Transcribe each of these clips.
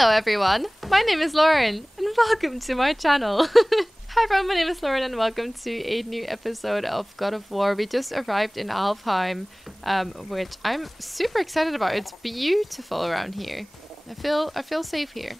Hello everyone, my name is Lauren and welcome to my channel. Hi everyone, my name is Lauren and welcome to a new episode of God of War. We just arrived in Alfheim, um, which I'm super excited about. It's beautiful around here. I feel I feel safe here.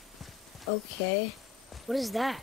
Okay. What is that?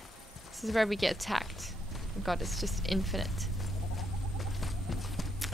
This is where we get attacked. Oh god, it's just infinite.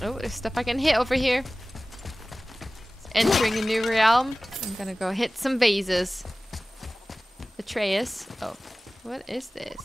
Oh, there's stuff I can hit over here. It's entering a new realm. I'm gonna go hit some vases. Atreus. Oh, what is this?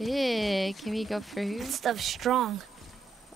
Eh, can we go through? That stuff's strong.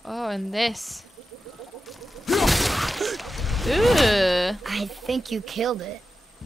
Oh, and this. Ooh. I think you killed it.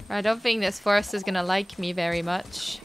I don't think this forest is gonna like me very much.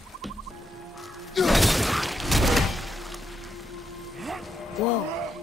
Whoa.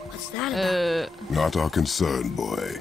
What's that about? Uh, Not our concern, boy.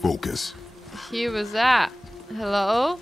Focus. Who was that? Hello?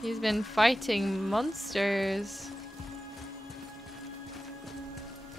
He's been fighting monsters.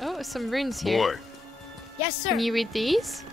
Oh, some runes here. Boy, yes, sir. Can you read these?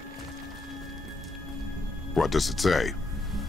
what does it say?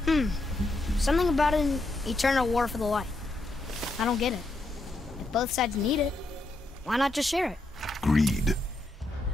Hmm. Something about an eternal war for the light. I don't get it. If both sides need it, why not just share it? Greed.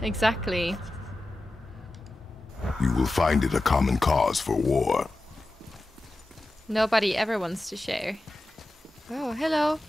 Exactly. You will find it a common cause for war. Nobody ever wants to share. Oh, hello.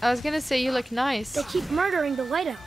I was gonna say you look nice. They keep murdering the lighthouse.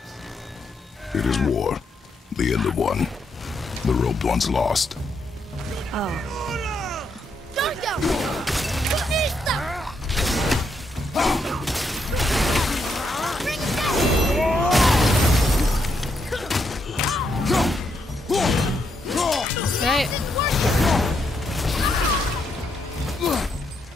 It is war. The end of one. The robed one's lost. Oh.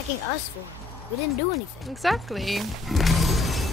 Attacking us for? We didn't do anything. Exactly.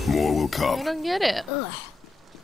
More will come. I don't get it. Ugh.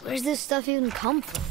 Where's this stuff even come from?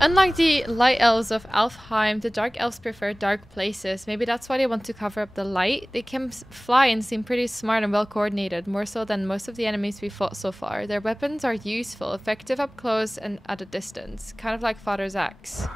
Unlike the light elves of Alfheim, the dark elves prefer dark places. Maybe that's why they want to cover up the light. They can fly and seem pretty smart and well coordinated, more so than most of the enemies we fought so far. Their weapons are useful, effective up close and at a distance, kind of like Father's axe.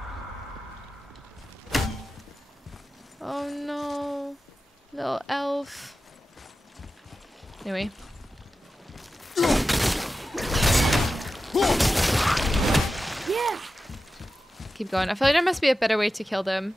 Oh no, little elf. Anyway. Yeah. Keep going. I feel like there must be a better way to kill them.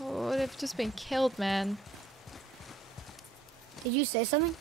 Oh, they've just been killed, man. Did you say something?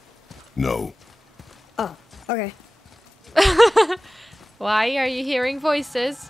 No. Oh, okay. Why are you hearing voices?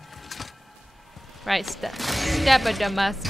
Right, st step at the mask.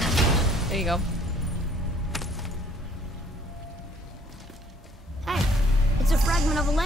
There you go.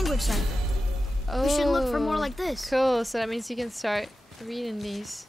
Language cipher. Oh, We should look for more like this. Cool, so that means you can start reading these.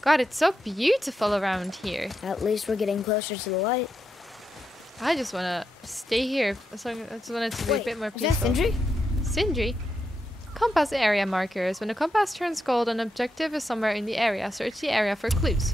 God, it's so beautiful around here. At least we're getting closer to the light. I just want to stay here. As long I just want it to be a bit more is that. Sindri? Sindri. Compass area markers. When the compass turns gold, an objective is somewhere in the area. Search the area for clues.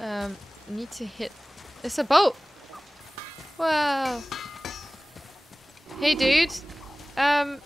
Um, need to hit. It's a boat. Wow. Hey, dude. Um,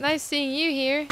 nice seeing you here.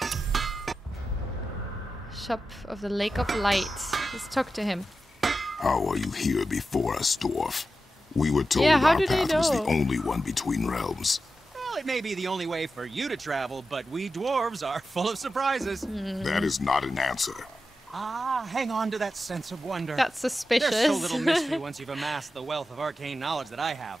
Shop of the Lake of Light. Let's talk to him. How are you here before us, dwarf? We were told Yeah, how our path was the only one between realms. Well, it may be the only way for you to travel, but we dwarves are full of surprises. Hmm. That is not an answer. Ah, hang on to that sense of wonder. That's suspicious. There's so little mystery once you've amassed the wealth of arcane knowledge that I have.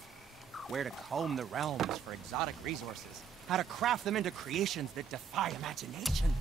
Where to comb the realms for exotic resources. How to craft them into creations that defy imagination.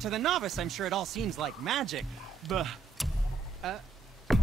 To the novice, I'm sure it all seems like magic. But... Uh,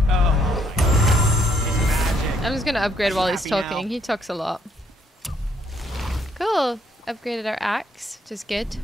oh. I'm just gonna upgrade while he's Happy now. talking. He talks a lot. Cool. Upgraded our axe, which is good.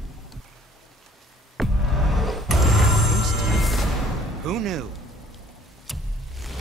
Who knew?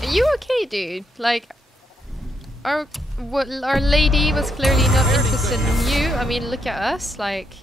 Are you okay, dude? Like, what, our lady was clearly not Very interested good. in you. I mean, look at us. Like,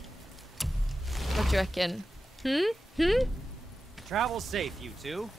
what do you reckon? Hmm? Hmm? Travel safe, you two.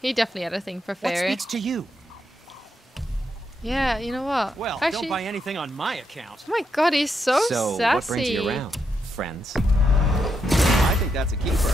He definitely had a thing for What fairy. speaks to you? Yeah, you know what? Well, Actually, don't buy anything on my account. oh my god, he's so, so, sassy. what brings you around, friends? I think that's a keeper.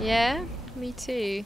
Yeah, me too.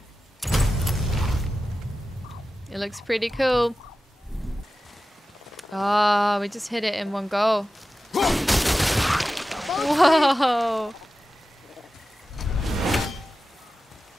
It looks pretty cool. Ah, we just hit it in one go. Whoa!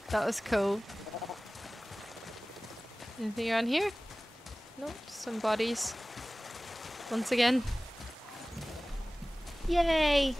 That was cool. Anything around here? Nope, just some bodies. Once again. Yay!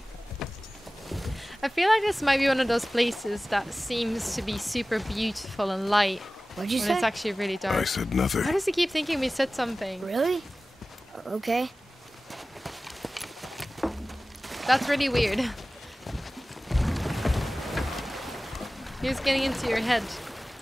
I feel like this might be one of those places that seems to be super beautiful and light What'd you when say? it's actually really dark. I said nothing. Why does he keep thinking we said something? Really? Okay. That's really weird. He's getting into your head,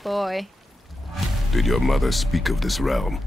boy. Did your mother speak of this realm?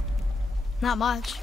Not much.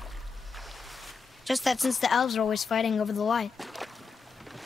Just that since the elves are always fighting over the light,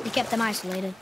we kept them isolated.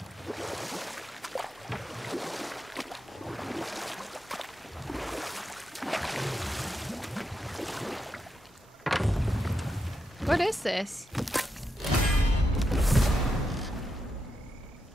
What is this?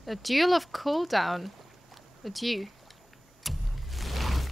A duel of cooldown. A dew.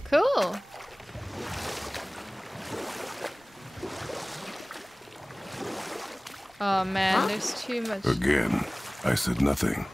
Cool. Oh man, Huh? there's too much. Again, I said nothing.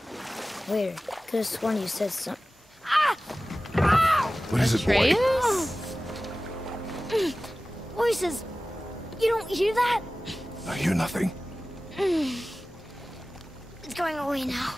Weird. Could have sworn you said something. Ah! What is it, boy? Atreus? Voices! You don't hear that? I hear nothing. It's going away now.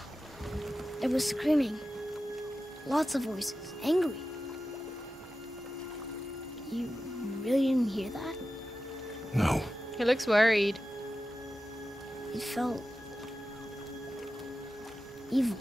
It was screaming. Lots of voices. Angry. You really didn't hear that? No. He looks worried. It felt evil.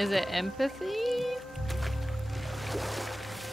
Is it empathy?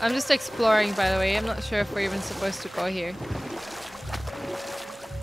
I'm just exploring, by the way. I'm not sure if we're even supposed to go here.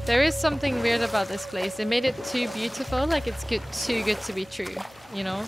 There is something weird about this place. They made it too beautiful, like it's good, too good to be true, you know?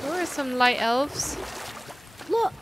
There are some light elves. Look!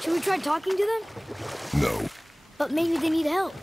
Should we try talking to them? No. But maybe they need help.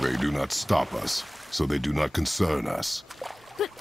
They do not stop us, so they do not concern us.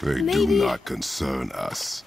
They maybe... do not concern us.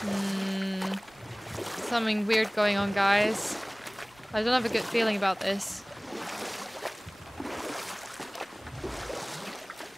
Hmm. Something weird going on, guys. I don't have a good feeling about this.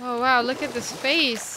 Oh wow, look at this face.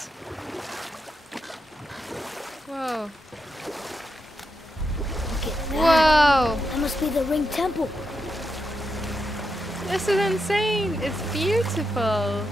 Whoa. Look at that. Whoa! That must be the Ring Temple. This is insane! It's beautiful!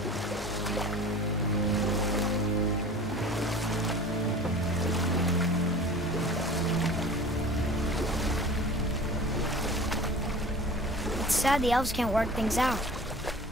It's sad the elves can't work things out.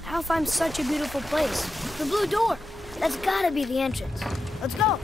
How find such a beautiful place? The blue door. That's gotta be the entrance. Let's go.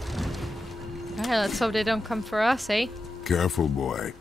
Alright, let's hope they don't come for us, eh? Careful, boy.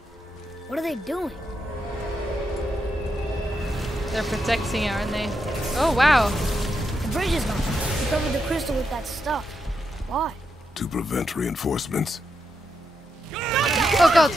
What are they doing? They're protecting it, aren't they? Oh wow! The bridge is gone. They covered the crystal with that stuff. Why? To prevent reinforcements. Oh god!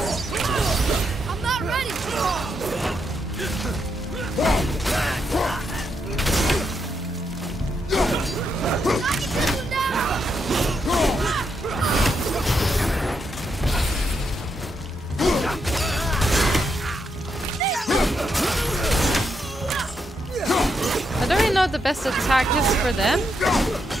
Best attack is for them.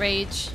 Rage.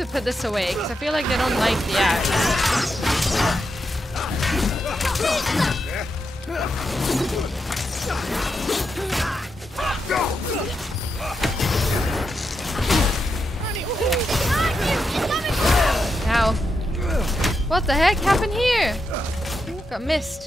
To put this away because I feel like they don't like the axe. Ow. What the heck happened here? Got missed.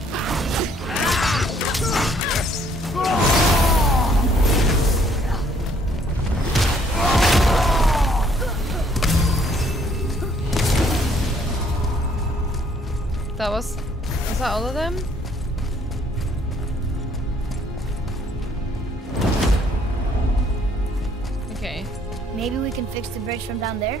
Maybe we can fix the bridge from down there?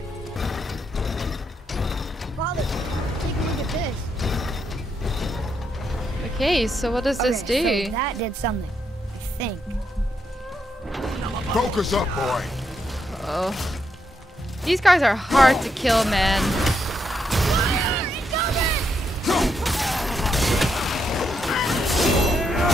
Father, take a look at this. Okay, so what does this do? So that did something. I think. Focus up, boy. Oh. These guys are hard to kill, man.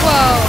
Whoa.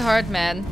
Hard, man.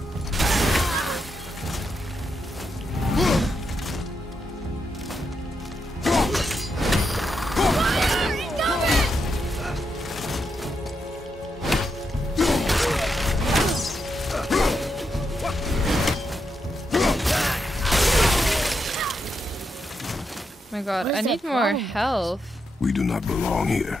God, What I need more problem? health. We do not belong here.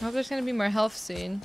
I hope there's gonna be more health soon.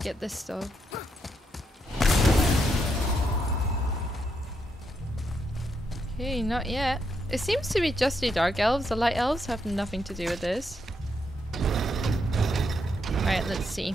Get this stuff. Okay, not yet. It seems to be just the dark elves. The light elves have nothing to do with this. Alright, let's see.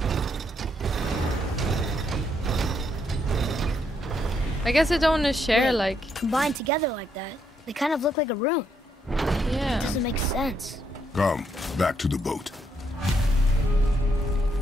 I guess I don't want to share, Wait. like, Combined together like that, they kind of look like a room. yeah. Doesn't make sense. Come, back to the boat.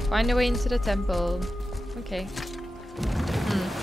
Find a way into the temple. Okay. Hmm.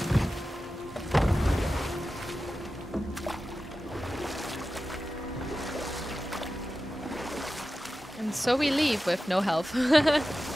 And so we leave with no health.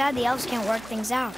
sad the elves can't work things out.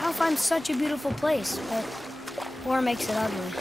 Alfheim's such a beautiful place, but war makes it ugly.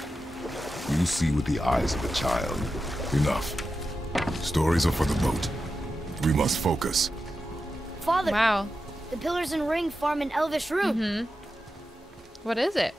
You see with the eyes of a child. Enough. Stories are for the boat. We must focus. Father, Wow. the pillars and ring form an elvish rune. Mm-hmm. What is it?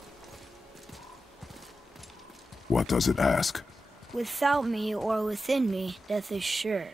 What does it ask? Without me or within me, death is sure.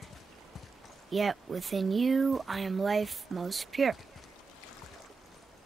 Yet within you, I am life most pure.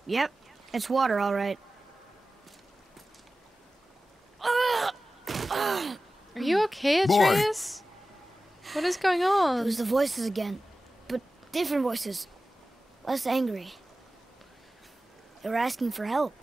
Yep, it's water, all right. Are you okay, Boy. Atreus? What is going on? It was the voices again, but different voices. Less angry. They were asking for help.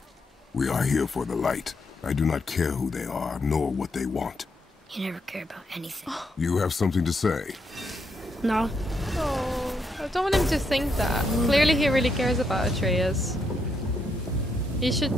We are here for the light. I do not care who they are, nor what they want. You never care about anything. You have something to say. no? Oh, I don't want him to think that. Clearly, he really cares about Atreus. He should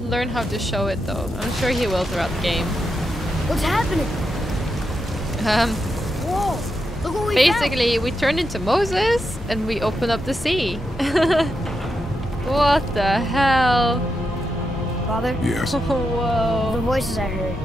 learn how to show it, though. I'm sure he will throughout the game. What's happening? Um, Whoa! Look what we basically, we turn into Moses and we open up the sea. what the hell? found. Father, Yes. Whoa. the Whoa. voices I heard.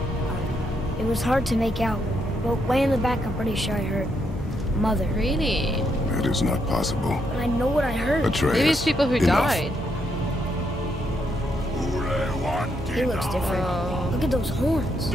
It was hard to make out, but way in the back, I'm pretty sure I heard Mother. Really? That is not possible. But I know what I heard. Atreus. Maybe it's people who enough. died. He looks different. Oh. Look at those horns.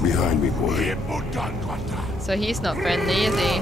Behind me, boy. So he's not friendly, is he?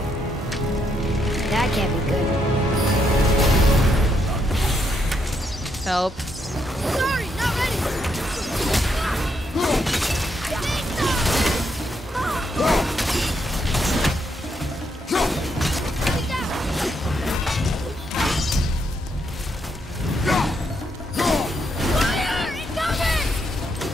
That can't be good. Help.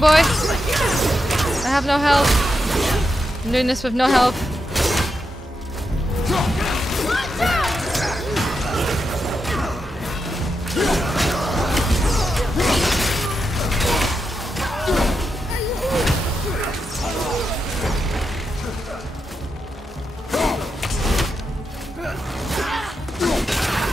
Boy! I have no health. I'm doing this with no health.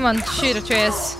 Come on, shoot Atreus.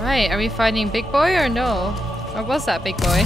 Right, are we fighting Big Boy or no? Or was that Big Boy?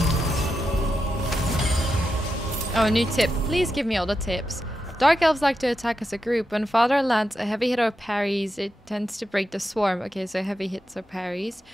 Oh, a new tip. Please give me all the tips. Dark elves like to attack as a group. When Father lands a heavy hit or parries, it tends to break the swarm. Okay, so heavy hits or parries.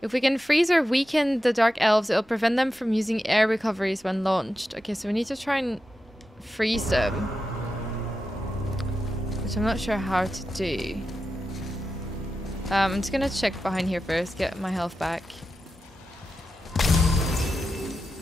If we can freeze or weaken the dark elves, it'll prevent them from using air recoveries when launched. Okay, so we need to try and freeze them. Which I'm not sure how to do. Um, I'm just gonna check behind here first, get my health back.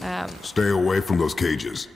Um, Stay away from those cages.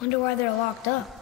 Wonder why they're locked up.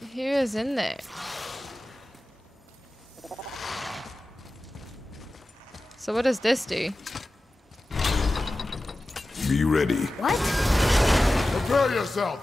Who is in there? So what does this do? Be ready. What? Prepare yourself.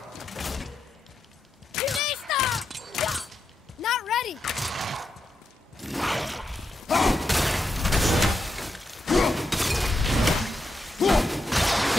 Not ready.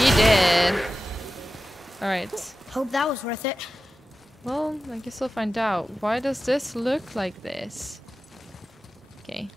He did. Alright. Hope that was worth it. Well, I guess we'll find out. Why does this look like this? Okay.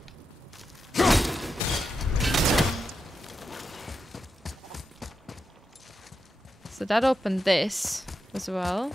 So that opened this as well.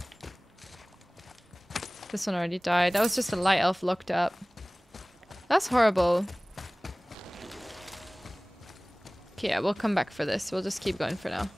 This one already died. That was just a light elf locked up. That's horrible. Okay, yeah, we'll come back for this. We'll just keep going for now.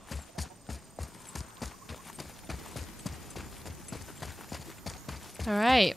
All right.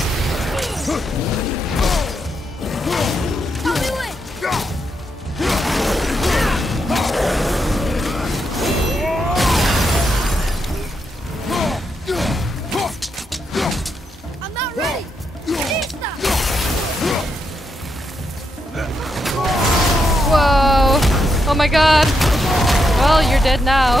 Now.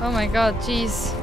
Oh my god, jeez.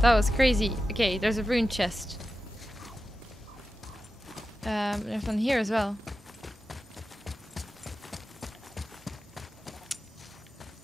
That was crazy. Okay, there's a rune chest. Um, there's one here as well.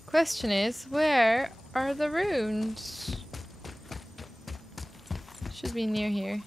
Question is, where are the runes? Should be near here.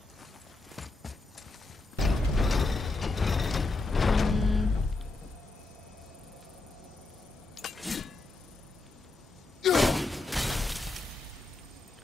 Mm.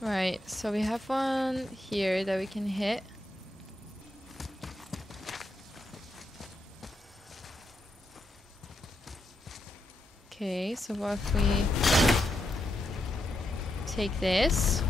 Right, so we have one here that we can hit. Okay, so what if we take this,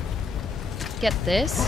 get this.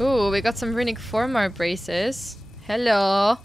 Ooh, we got some runic formar braces. Hello.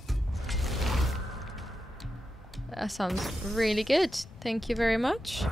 That sounds really good. Thank you very much.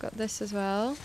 Got this as well.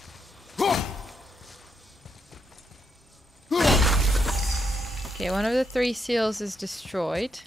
Okay, one of the three seals is destroyed.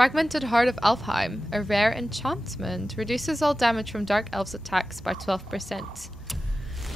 Fragmented Heart of Alfheim, a rare enchantment. Reduces all damage from Dark Elves attacks by 12%.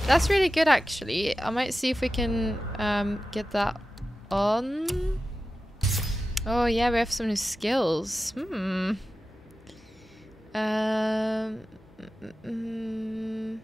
That's really good actually. I might see if we can um, get that on. Oh yeah, we have some new skills. Hmm. Um. mm, mm.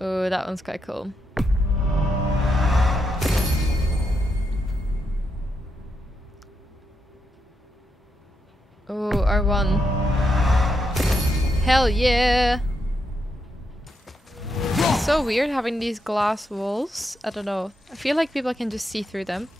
Oh, that one's quite cool. Oh, R1. Hell yeah! so weird having these glass walls. I don't know. I feel like people can just see through them.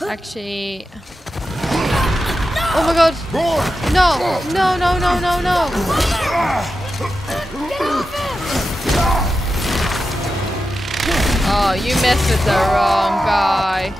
Actually... Oh my god! No! No, no, no, no, no! Oh, you messed with the wrong guy.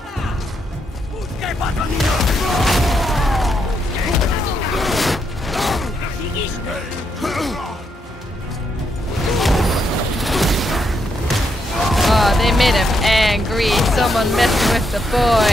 Oh, they made him angry. Someone messing with the boy.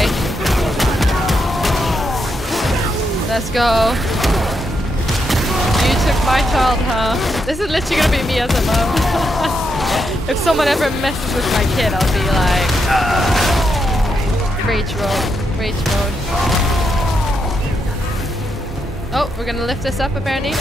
Let's go. You took my child, huh? This is literally gonna be me as a mom. if someone ever messes with my kid, I'll be like, rage roll, rage mode. Oh, we're gonna lift this up apparently.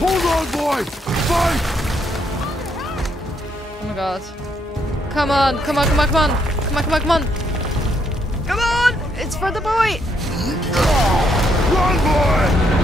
Hold on, boy! Fight! Oh my god. Come on, come on, come on, come on. Come on, come on, come on. Come on! It's for the boy! Run, boy!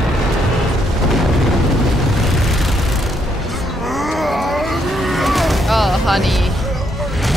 Oh, honey.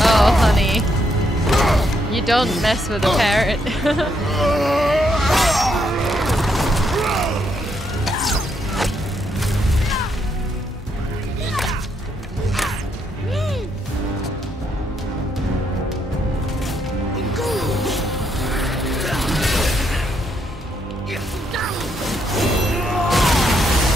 Oh, honey. You don't mess with a oh. parrot.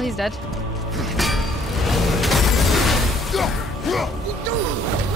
well, he's dead.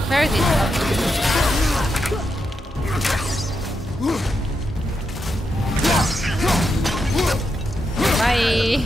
Where are these? Bye.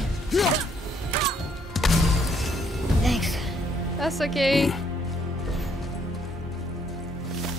Thanks. That's okay.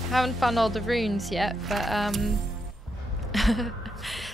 Haven't found all the runes yet, but um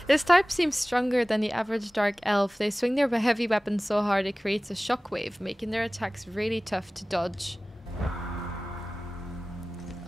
This type seems stronger than the average dark elf. They swing their heavy weapons so hard it creates a shockwave, making their attacks really tough to dodge.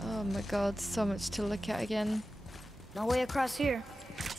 Oh my god, so much to look at again. No way across here.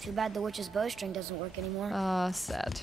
Too bad the witch's bowstring doesn't work anymore. Ah, sad.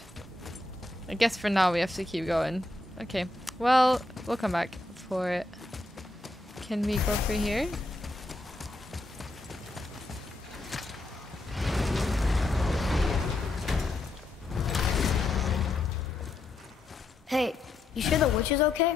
I guess for now we have to keep going. Okay. Well, we'll come back for it. Can we go through here? You sure the witch is okay?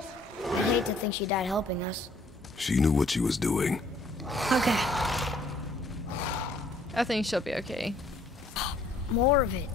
I'd hate to think she died helping us. She knew what she was doing. Okay, I think she'll be okay. more of it.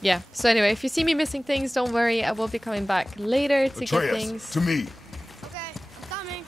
Yeah. So anyway, if you see me missing things, don't worry. I will be coming back later to get things. to me. Okay, I'm coming.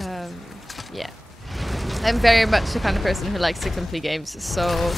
Um, yeah. I'm very much the kind of person who likes to complete games, so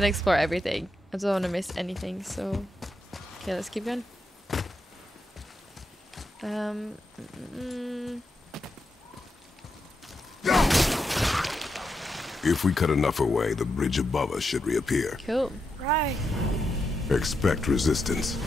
and explore everything. I don't want to miss anything. So okay, let's keep going. Um. mm, If we cut enough away, the bridge above us should reappear. cool. Right. Expect resistance.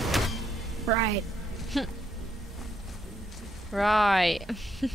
Right. Right.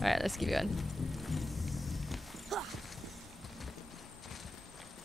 Alright, let's keep going.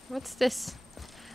What's this?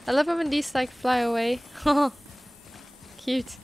I love it when these like fly away. Cute.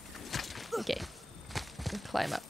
Okay. Climb up.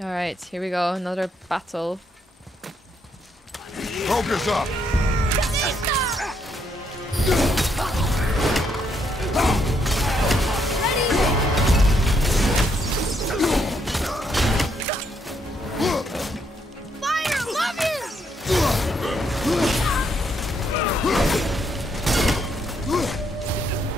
Alright, here we go. Another battle. Focus up!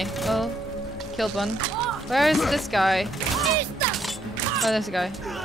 Okay, well, killed one. Where is this guy? Oh, there's a guy. Oh.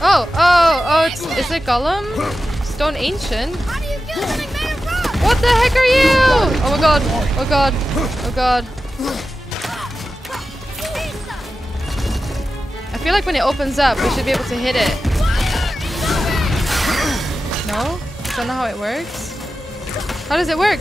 oh, oh, oh, it's, is it Gollum? Stone Ancient? How do you kill something made of rock? What the heck are you? Oh my god, oh god, oh god. Feel like when it opens up, we should be able to hit it. No? Is that not know how it works? How does it work?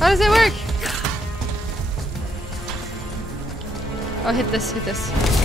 How does it work? Oh, hit this, hit this.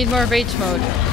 Need more rage mode.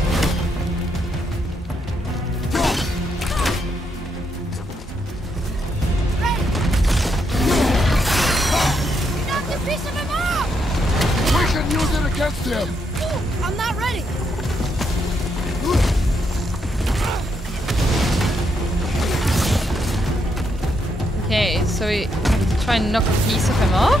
And knock a piece of him off?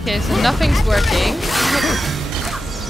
Okay, so nothing's working.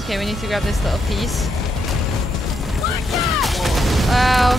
Okay, we need to grab this little piece go.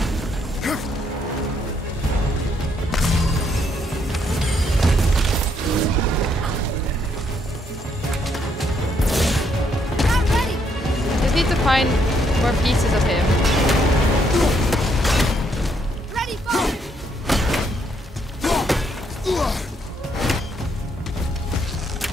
Need to find more pieces of him. Ready,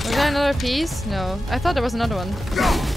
was there another piece? No. I thought there was another one.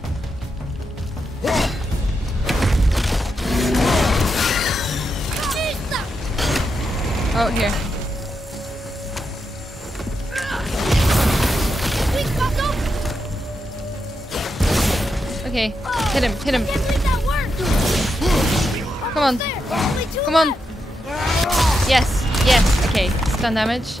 Yes, yes. Okay, stun damage.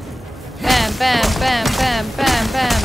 Bam, bam, bam, bam, bam, bam.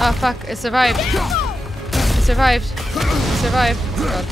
Oh fuck, it survived. It survived. It survived. God.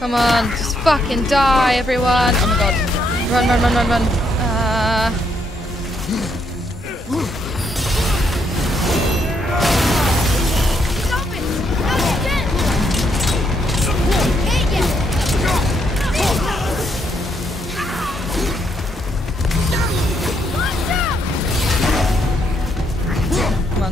Come on, just fucking die, everyone. Oh my god. Run, run, run, run, run.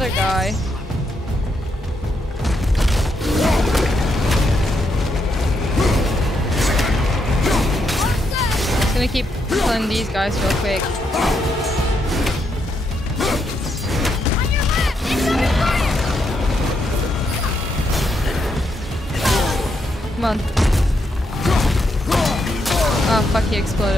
Other guy? Just gonna keep killing these guys real quick.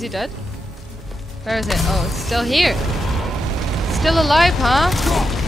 Is he dead? Where is it? Oh, it's still here. Still alive, huh?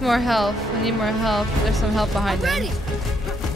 More health? I need more health. There's some help behind Ready! him.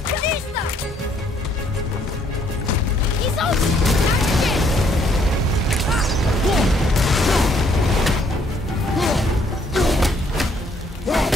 Batista! He's open! Back again!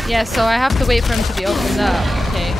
Yeah, so I have to wait for him to be opened up. Okay.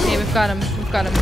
Okay, we've got him. We've got him.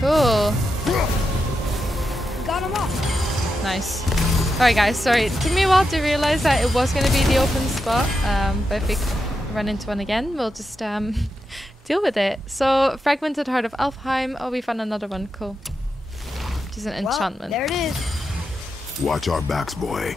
Cool. Got him off! Nice. Alright guys, sorry. It took me a while to realize that it was going to be the open spot. Um, but if we run into one again, we'll just um, deal with it. So, Fragmented Heart of Alfheim. Oh, we found another one. Cool. Which is an Well, enchantment. there it is. Watch our backs, boy.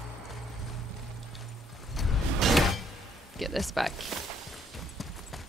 Get this back.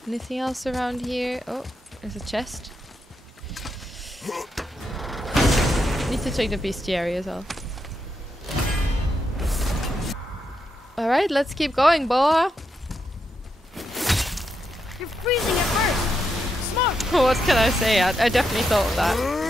Anything else around here? Oh, there's a chest. Need to check the bestiary as well. Alright, let's keep going, boy. You're freezing at first! Smart! what can I say? I, I definitely thought of that.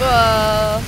Whoa.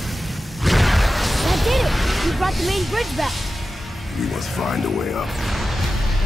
That did it! You brought the main bridge back! We must find a way up.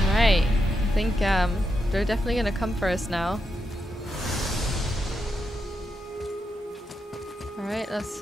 Alright. I think um, they're definitely gonna come for us now. Alright, let's...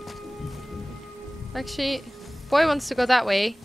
Actually, boy wants to go that way.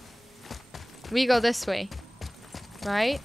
We go this way. Right?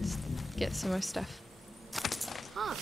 Let's get some more stuff. Huh.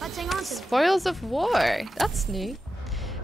Let's hang on to. Spoils of War. That's new.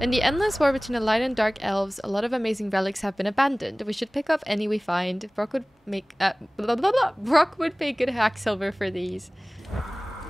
In the endless war between the light and dark elves, a lot of amazing relics have been abandoned. We should pick up any we find. Brok would make uh, blah, blah, blah. Brok would pay good hack silver for these.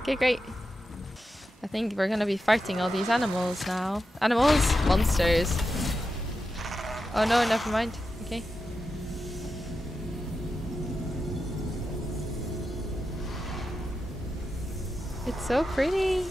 Okay, great. I think we're gonna be fighting all these animals now. Animals, monsters. Oh no, never mind. Okay. It's so pretty.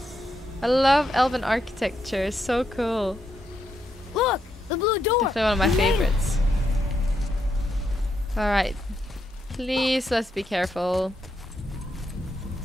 I love elven architecture. It's so cool. Look! The blue door! Definitely one of my We made it. favorites. Alright. Please, let's be careful.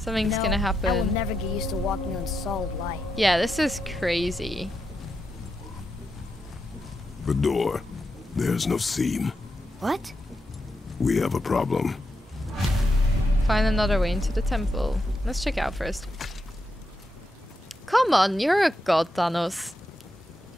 Something's No, gonna happen. I will happen. never get used to walking on solid light. Yeah, this is crazy. The door. There's no seam. What? We have a problem. Find another way into the temple. Let's check it out first. Come on, you're a god, Thanos.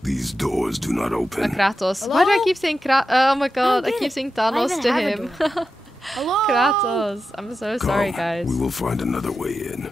These doors do not Uh, open. Kratos. Why do I keep saying Kra- Oh my god, I get keep saying Thanos to him. Hello? Kratos. I'm so sorry, guys. We will find another way in.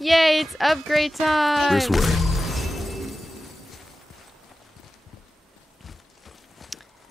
Yay, it's upgrade time! This way.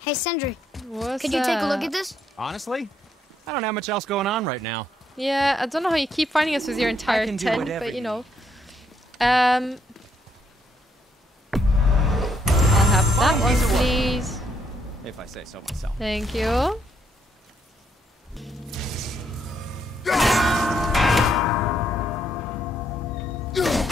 Hey, Sindri, What's could you take a look at this? Honestly, I don't have much else going on right now. Yeah, I don't know how you keep finding us with your entire can tent, but you you know. Um, I'll have that one, one. please. If I say so myself. Thank you.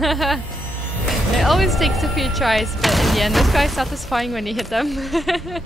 it always takes a few tries, but in the end, this guy's satisfying when you hit them.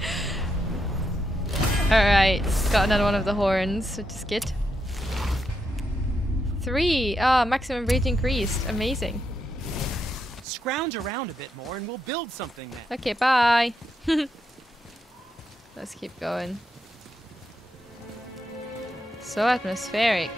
Alright, got another one of the horns, which is good. Three! Ah, maximum rage increased. Amazing. Scrounge around a bit more and we'll build something then. Okay, bye. Let's keep going. So atmospheric.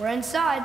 We're inside.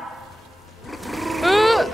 Ooh!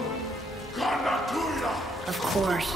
Of course.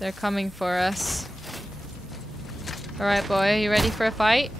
They're coming for us. Alright, boy, you ready for a fight?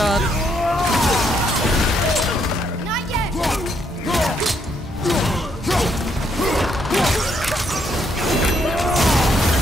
Oh!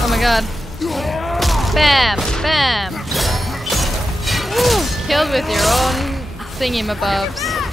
Oh my god. Bam! Bam! Killed with your own thingy-mabobs.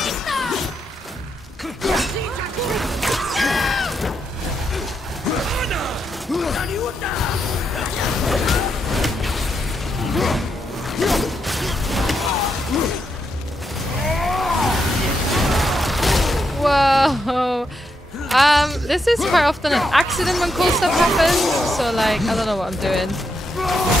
Often an accident when cool stuff happens, so like, I don't know what I'm doing.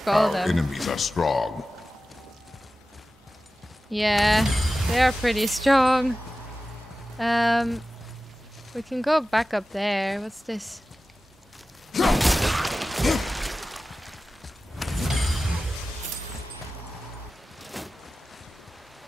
I think we've got all of Our them. enemies are strong. Yeah, they are pretty strong. Um, we can go back up there. What's this?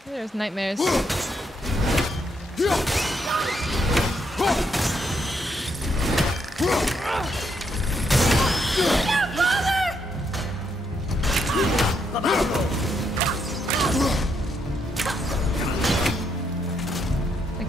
There's nightmares.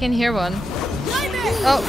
Can hear one. Oh.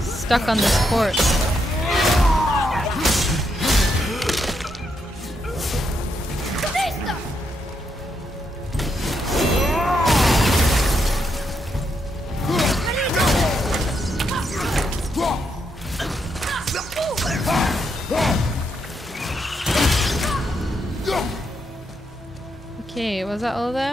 Stuck on this corpse.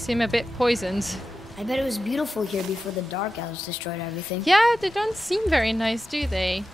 Seem a bit poisoned. I bet it was beautiful here before the Dark Elves destroyed everything. Yeah, they don't seem very nice, do they?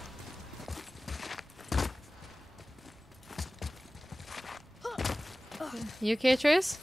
You okay, Trace?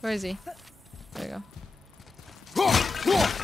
Where is he? There we go.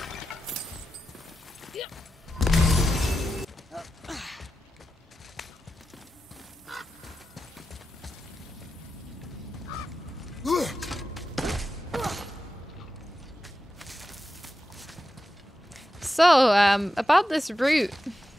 So, um, about this route,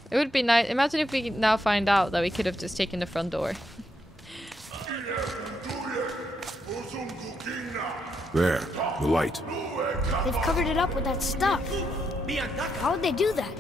it would be nice. Imagine if we now find out that we could have just taken the front door. There, the light. They've covered it up with that stuff. How would they do that?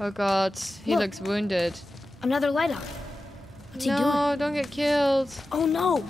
Oh god, he Look. looks wounded. Another light up. What's he doing? No, don't get killed. Oh no!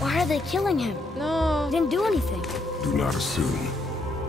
Why are they killing him? No. He didn't do anything. Do not assume.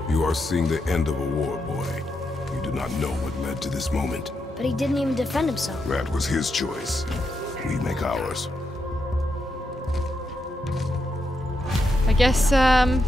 You are seeing the end of a war, boy. You do not know what led to this moment. But he didn't even defend himself. That was his choice. We make ours. I guess, um...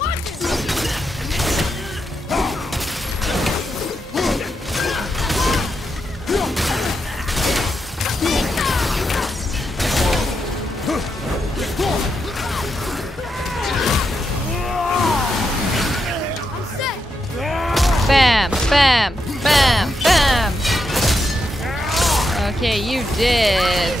Okay, you did.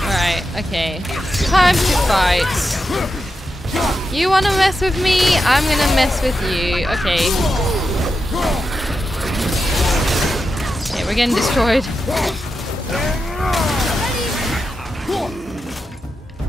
Alright, okay. Time to fight. You wanna mess with me? I'm gonna mess with you. Okay. Okay, we're getting destroyed.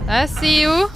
I see you.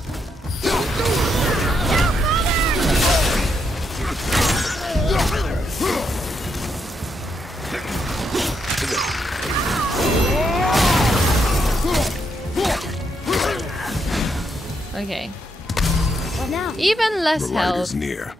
Okay. Now? Even less The light health. is near.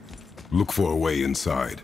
Look for a way inside.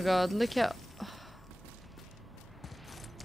My god, look at.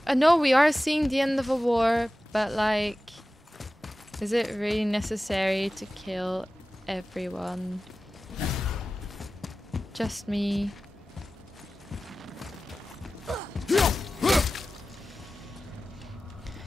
I know we are seeing the end of a war, but like, is it really necessary to kill everyone? Just me.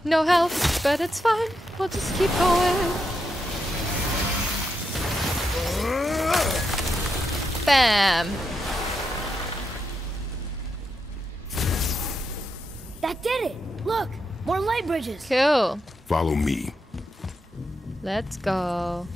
No health, but it's fine. We'll just keep going. Bam. Did it! Look! More light bridges! Cool. Follow me. Let's go.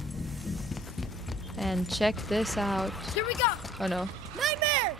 And check this out. Here we go! Oh no. Nightmare!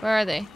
Where are they?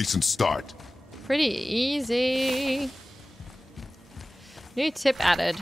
Decent start. Pretty easy. New tip added.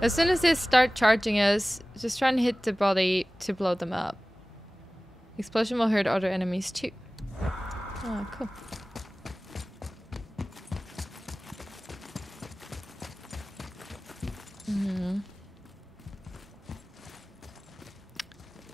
As soon as they start charging us, just try and hit the body to blow them up. Explosion will hurt other enemies too. Oh, cool. Hmm.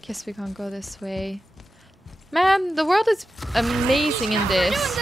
Guess we can't go this way. Man, the world is amazing in this.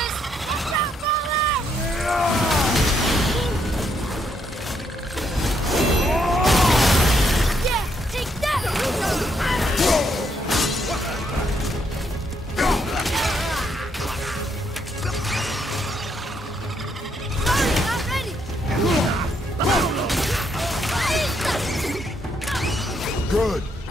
Good.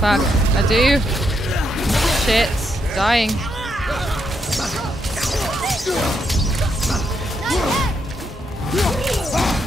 Fuck, I do. Shit, dying.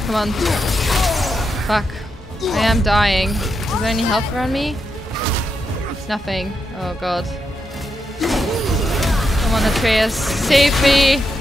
Come on. Fuck. I am dying. Is there any health around me? Nothing. Oh god. Come on, Atreus. Save me!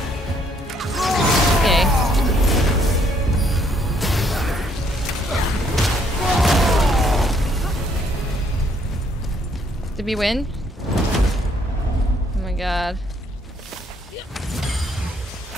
We win? Oh my god.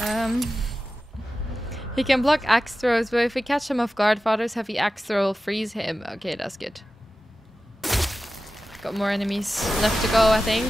Um... He can block axe throws, but if we catch him off guard, Father's heavy axe throw will freeze him. Okay, that's good. Got more enemies left to go, I think.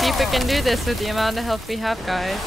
See if we can do this with the amount of health we have, guys.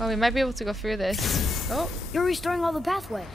Oh, we might be able to go through this. Oh. You're restoring all the pathways.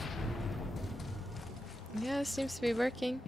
Yeah, it seems to be working.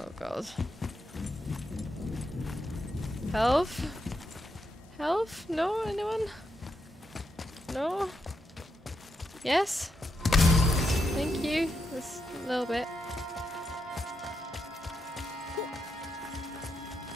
Oh god. Health? Health? No? Anyone? No? Yes? Thank you. Just a little bit.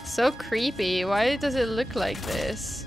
So creepy. Why does it look like this?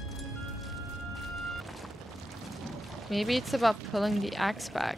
Maybe it's about pulling the axe back.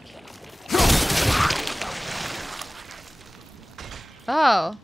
Oh.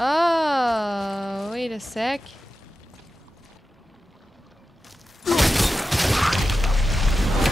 Oh, wait a sec.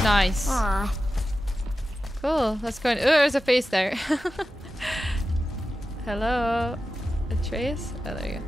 Nice. Aww. Cool. Let's go in. Oh, there's a face there. Hello. Atreus? Oh, there you go.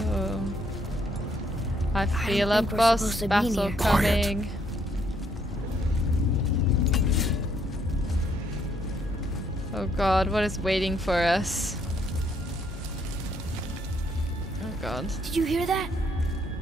Oh. I feel a boss supposed to be battle coming. Quiet. Oh god, what is waiting for us? Oh god. Did you hear that?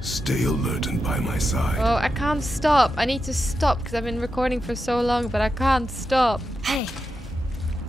Stay alert and by my side. Oh, I can't stop. I need to stop because I've been recording for so long, but I can't stop. Hey,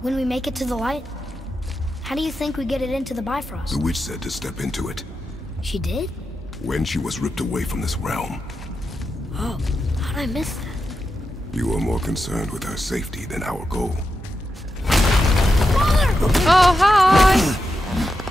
when we make it to the light, how do you think we get it into the Bifrost? The witch said to step into it She did? when she was ripped away from this realm. Oh, how'd I miss that? You are more concerned with her safety than our goal. Oh, hi!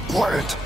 Quiet!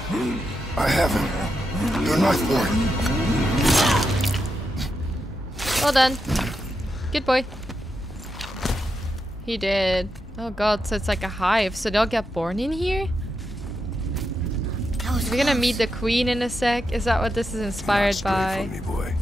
I have him. Your knife boy. Well done. Good boy. He did. Oh god, so it's like a hive. So they'll get born in here? That was We're gonna meet the queen in a sec. Is that what this is inspired by? me, boy.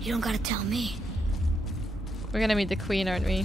You don't gotta tell me. We're gonna meet the queen, aren't we?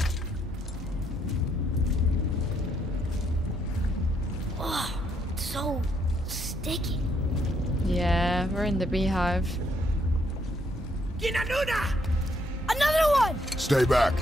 Oh, it's so sticky. Yeah, we're in the beehive. Another one! Stay back.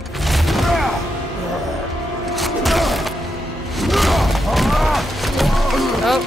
Oh,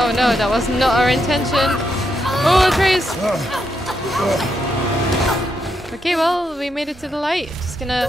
oh no, that was not our intention. Oh, Trace! Okay, well, we made it to the light. Just gonna,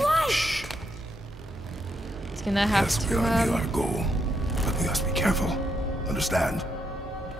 It's gonna have Yes, we to. are near Um, our goal, but we must be careful. Understand?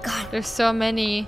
God, there's so many.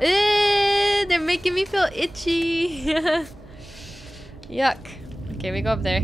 Eh, they're making me feel itchy. Yuck. Okay, we go up there.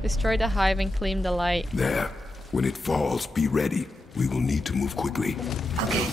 Destroy the hive and claim the light. There. When it falls, be ready. We will need to move quickly. okay.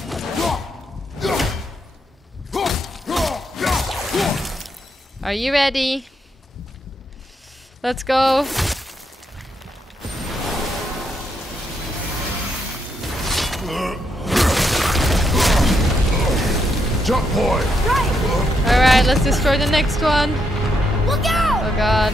Are you ready? Let's go. Jump, boy! Alright, let's destroy the next one. Look out! Oh god.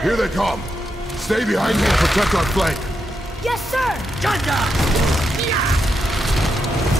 Here they come. Stay behind me and protect our flank. Yes, sir!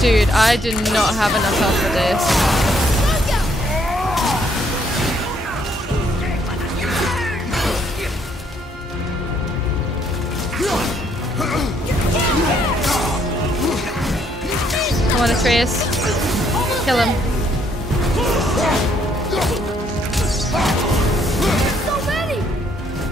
Dude, I do not have enough health for this. Come on, Atreus. Kill him.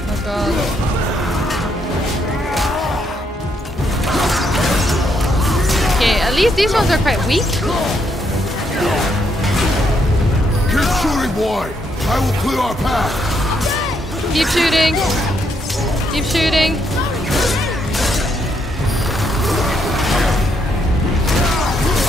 Oh god. Okay, at least these ones are quite weak. Keep shooting, boy. I will clear our path. Keep shooting. Keep shooting.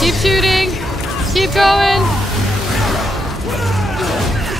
Keep shooting. Keep going.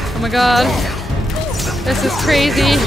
Oh my god. This is crazy.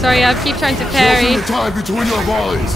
Sorry, I keep trying to parry. the time between your volleys.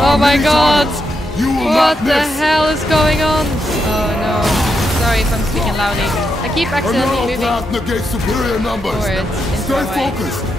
Oh my god. What the hell is going on? Oh no. Sorry if I'm speaking loudly. I keep accidentally moving. negates superior numbers. Stay focused.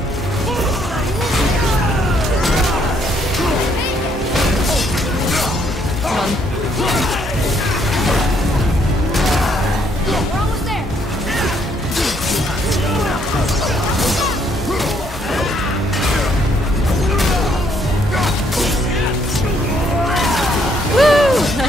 Come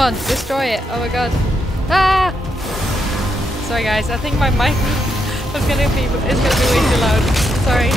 on, destroy it. Oh my god. Ah! Sorry guys, I think my mic was gonna be is gonna be way too loud. Sorry.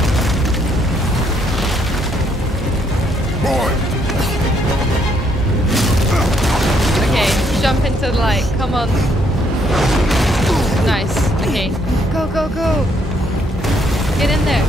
Boy, jump into the light. Come on. Nice. Okay. Go, go, go. Get in there.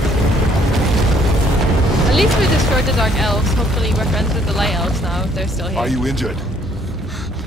At least we destroyed the dark elves. Hopefully we're friends with the light elves now if they're still here. are you injured?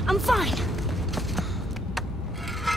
I'm fine.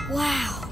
Wow.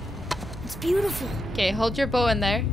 It's beautiful. Okay, hold your bow in there.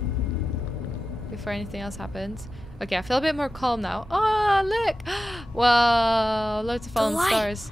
Before anything else happens. Okay, I feel a bit more calm now. Oh, look! Wow, loads of fallen stars.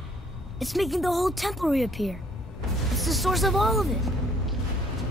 It's making the whole temple reappear. It's the source of all of it.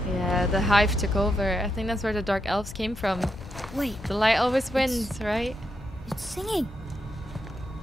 Yeah, the hive took over. I think that's where the dark elves came from. Wait, The light always wins, right? it's singing.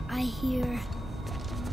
I hear.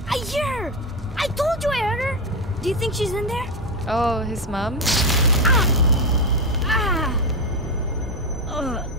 I hear her! I told you I heard her! Do you think she's in there? Oh, his mom? Ah! Ugh,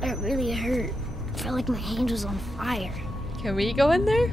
that really hurt. I felt like my hand was on fire. Can we go in there?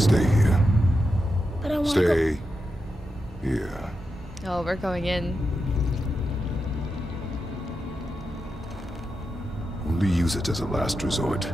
Stay here. But I want to go. Stay here. Oh, we're going in. Only use it as a last resort.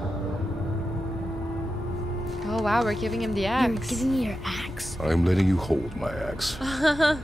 Oh wow, we're giving him the You're axe. giving me your axe? I am letting you hold my axe. it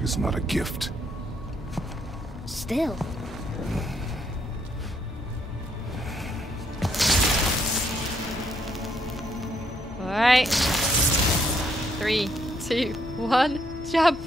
is not a gift. Still. Alright. Three, two, one, jump!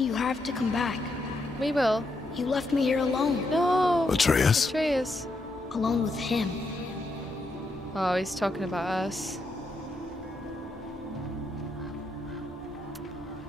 You have to come back. we will. You left me here alone. No! Atreus? Atreus. Alone with him. Oh, he's talking about us.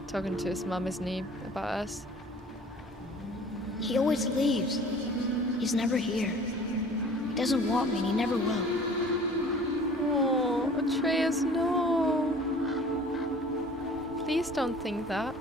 Talking to his mum, isn't he? About us. He always leaves. He's never here. He doesn't want me and he never will. Oh, Atreus, no. Please don't think that.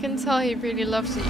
Can tell he really loves you.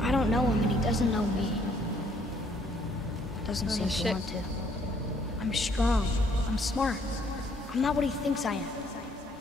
I don't know him and he doesn't know me. Doesn't Oh, seem to want to. I'm strong. I'm smart. I'm not what he thinks I am.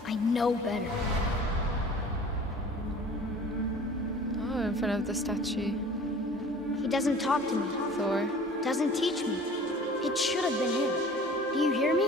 I know better. Oh, in front of the statue. He doesn't talk to me. Thor. Doesn't teach me. It should have been him. Do you hear me?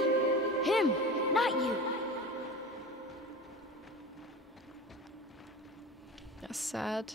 Him, not you. Sad.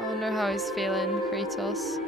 I wonder how he's feeling, Kratos.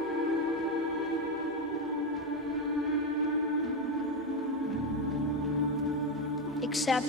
Except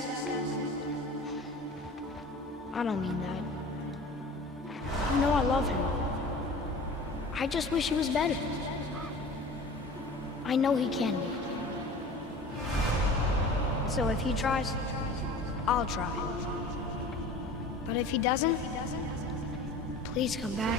I don't mean that. You know I love him. I just wish he was better. I know he can be. So if he tries, I'll try. But if he doesn't, please come back.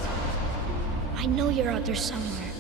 I know you're out there somewhere.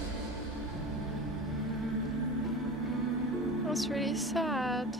That's really sad.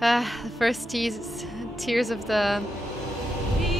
Ah, the first tears, tears of the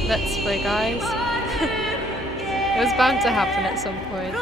Let's Play, guys. it was bound to happen at some point.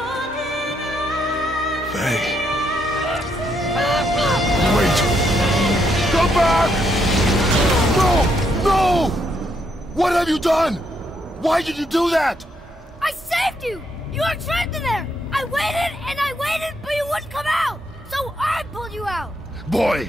Faye. Wait! Come back! No! No! What have you done? Why did you do that? I saved you! You were trapped in there! I waited and I waited, but you wouldn't come out! So I pulled you out! Boy,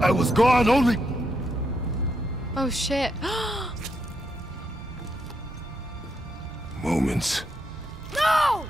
I was gone only... Oh shit. Moments. No!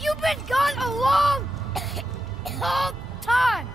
You've been gone a long, long time!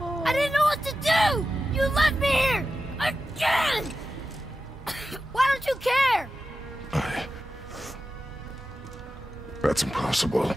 Oh. I didn't know what to do! You left me here! Again! Why don't you care? I... That's impossible.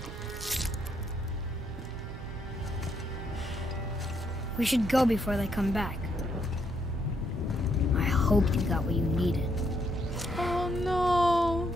We should go before they come back. I hope you got what you needed. oh no.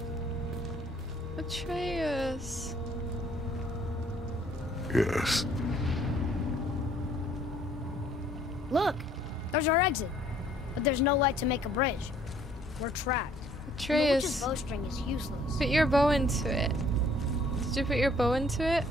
Atreus. Yes. Look, there's our exit. But there's no light to make a bridge. We're trapped. The bowstring is useless. Put your bow into it. Did you put your bow into it?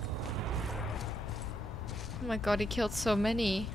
Oh my god, he killed so many.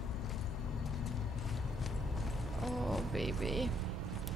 Oh, baby.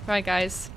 Right, guys.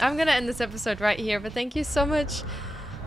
I'm gonna end this episode right here, but thank you so much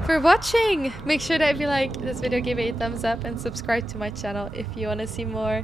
for watching. Make sure that if you like this video, give it a thumbs up and subscribe to my channel if you want to see more.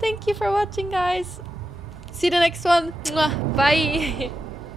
Thank you for watching, guys. See you the next one. Bye.